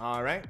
All right.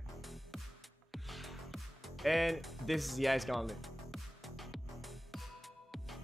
And this is the Ice Gauntlet.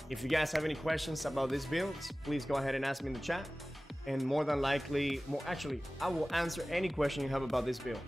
If you guys have any questions about this build, please go ahead and ask me in the chat. And more than likely, more actually, I will answer any question you have about this build.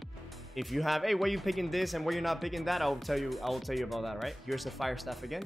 If you have, hey, why you picking this and why you're not picking that, I will tell you. I will tell you about that. Right? Here's the fire staff again,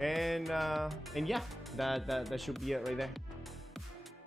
and uh, and yeah, that that that should be it right there.